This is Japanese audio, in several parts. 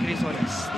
切りそうです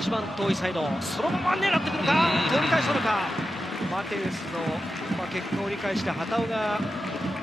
一番遠いサイド。そのまま狙ってくるか？折り返したのか？マテウスの、まあ、結果折り返して旗尾が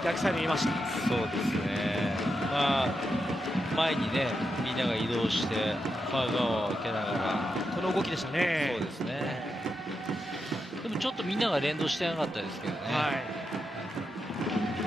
逆サイドにいました。そうですね、まあ、前にねみんなが移動してファー側を受けながら。この動きでしたね。そうですね。でもちょっとみんなが連動してなかったですけどね、は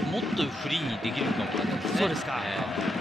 い、もっとフリーにできるかもしれないですね。そうですか、えー